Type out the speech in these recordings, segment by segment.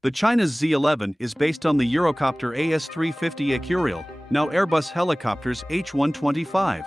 The China's Z-11 is based on the Eurocopter AS-350 Ecureuil, now Airbus Helicopters H-125.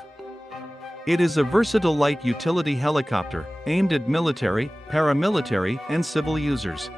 It is a versatile light utility helicopter aimed at military, paramilitary, and civil users.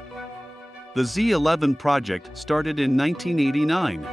The Z-11 project started in 1989.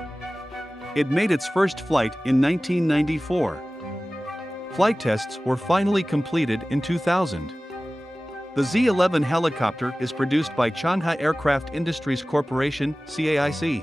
It made its first flight in 1994. Flight tests were finally completed in 2000. The Z-11 helicopter is produced by Changhe Aircraft Industries Corporation, CAIC.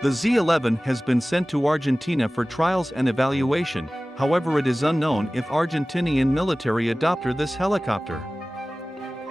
The Z-11 has been sent to Argentina for trials and evaluation, however it is unknown if Argentinian military adopt this helicopter.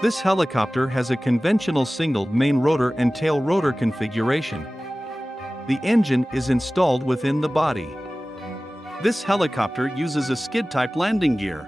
This helicopter has a conventional single main rotor and tail rotor configuration. The engine is installed within the body. This helicopter uses a skid-type landing gear.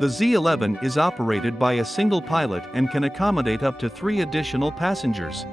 The Z-11 is operated by a single pilot and can accommodate up to three additional passengers.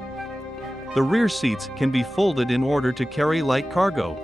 The rear seats can be folded in order to carry light cargo.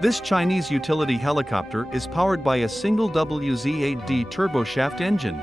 This Chinese utility helicopter is powered by a single WZ-8D turboshaft engine.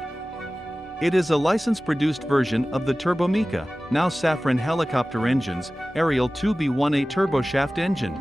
It is a license-produced version of the Turbomeca, now Safran helicopter engines, Arriel 2B1A turboshaft engine.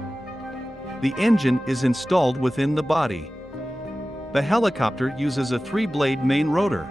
The engine is installed within the body. The helicopter uses a three-blade main rotor.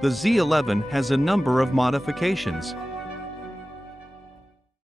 The Z-11 has a number of modifications.